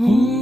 আলহামদুলিল্লাহ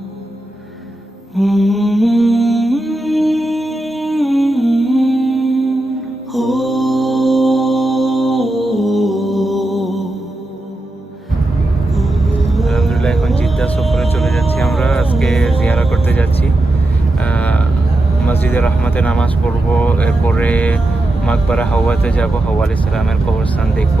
হাওয়াতে যাব হাওয়া আলি সালামের কবরস্থান দেখব।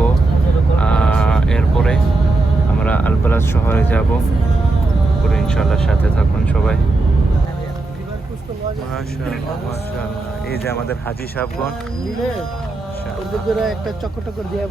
এরপরে আমরা আলবালাদ শহরে যাব। পরে ইনশাল্লাহ সাথে থাকুন সবাই। এই যে আমাদের হাজি সাহেবগণ। একটা চক্কর টক্কর দিয়ে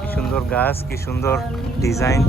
কি সুন্দর গাছ কি সুন্দর ডিজাইন।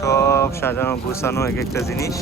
সব সাজানো গুছানো এক একটা জিনিস।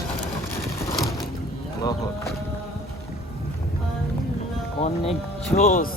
অনেক জোস।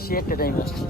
সে একটা টাইম আসছে।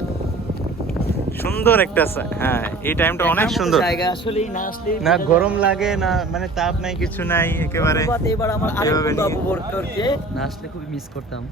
সুন্দর একটা হ্যাঁ এই টাইমটা অনেক সুন্দর। জায়গা আসলেই না আসলেই না গরম লাগে না মানে তাপ নাই কিছু নাই একেবারে এবার আমার আরেক বন্ধু আবু বরকরকে। না আসলে খুবই মিস করতাম।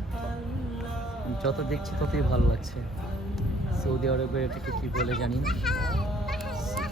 যত দেখছি ততই ভালো লাগছে। সৌদি আরবের এটাকে কি বলে জানি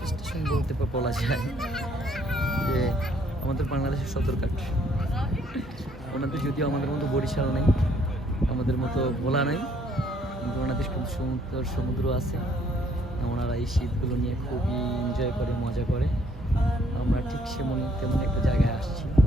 স্টেশন বলতে বলা যায়। যে আমাদের বাংলাদেশের সদরঘাট। ওনাদের যদিও আমাদের মতো বরিশাল নেই। আমাদের মতো ভোলা নেই। কিন্তু ওনাদের খুব সুন্দর সমুদ্র আছে। ওনারা এই শীতগুলো নিয়ে খুবই এনজয় করে, মজা করে। আমরা ঠিক সেমন, তেমন একটা জায়গায় আসছি।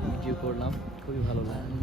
ভিডিও করলাম, খুবই ভালো লাগে।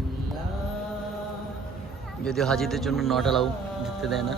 যদিও হাজিদের জন্য নট অ্যালাউ ঢুকতে দেয় না।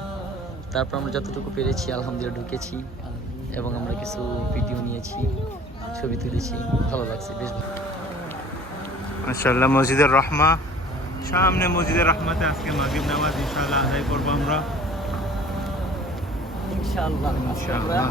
তারপর আমরা যতটুকু পেরেছি, আলহামদুলিল্লাহ ঢুকেছি। এবং আমরা কিছু ভিডিও নিয়েছি, ছবি তুলেছি। ভালো লাগছে, বেশ ভালো। মাশাআল্লাহ, মসজিদের রহমা। সামনে মসজিদের রহমাতে আজকে মাগরিব নামাজ ইনশাআল্লাহ আদায় করব আমরা। ইনশাআল্লাহ ইনশাআল্লাহ।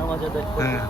নামাজ আদায় করব। হ্যাঁ।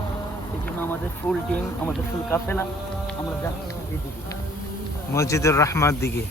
এই জন্য আমাদের ফুল টিম আমাদের ফুল কাফেলা আমরা যাচ্ছি মসজিদের রহমার দিকে।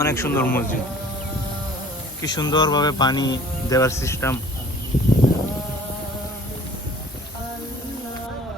অনেক সুন্দর মসজিদ। কি সুন্দরভাবে পানি দেওয়ার সিস্টেম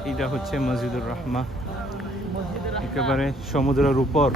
এটা হচ্ছে মসজিদুর রহমা। একেবারে সমুদ্রের উপর।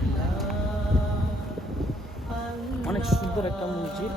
অনেক সুন্দর একটা মসজিদ।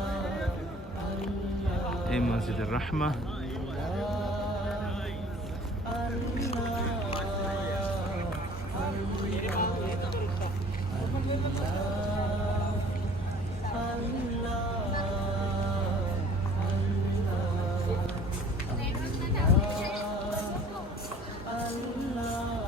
এই মসজিদের রহমা।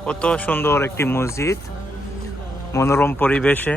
কত সুন্দর একটি মসজিদ মনোরম পরিবেশে।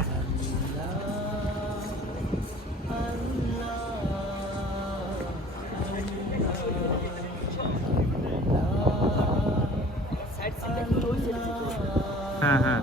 হ্যাঁ হ্যাঁ।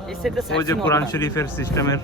ওই যে কোরআন শরীফের সিস্টেমের।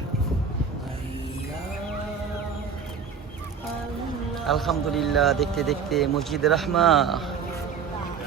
আলহামদুলিল্লাহ দেখতে দেখতে মসজিদ রহমা।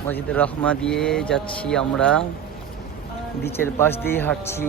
মসজিদ রহমা দিয়ে যাচ্ছি আমরা। বিচের পাশ দিয়ে হাঁটছি।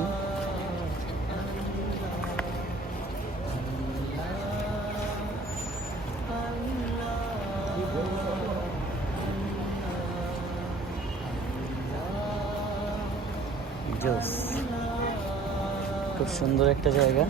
খুব সুন্দর একটা জায়গা।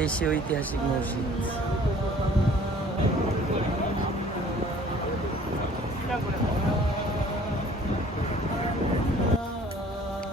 এই সে ঐতিহাসিক মসজিদ।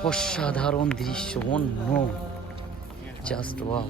অসাধারণ দৃশ্য অন্য জাস্ট ওয়াও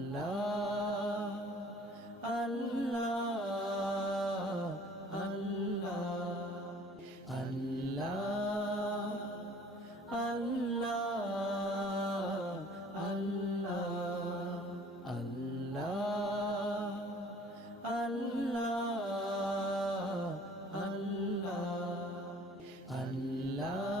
love.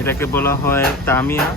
এটাকে বলা হয় তামিয়া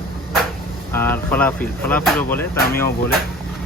আর ফলাফিল ফলাফিলও বলে তামিয়াও বলে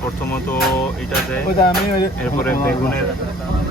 প্রথমত এটা দেয় এরপরে বেগুনের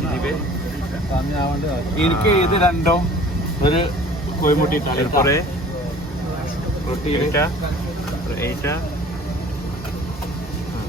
দিবে എനിക്ക് ഇത് രണ്ടോ ഒരു കോയിമുട്ടി এরপরে এইটা আর এইটা হুম।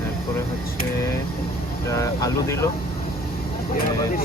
তারপরে হচ্ছে এটা আলু দিল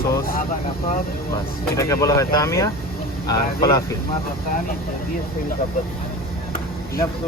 সস বাস এটাকে বলা হয় তামিয়া خلاصه مرة ثانية تغيير طريقة الضغط نفس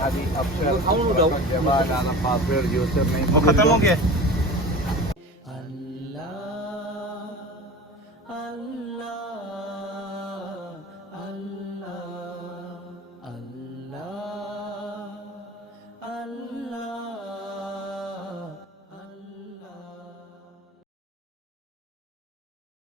هذه أبشر حولوا جو جبال على خاطر يوسف ما وختموا كيف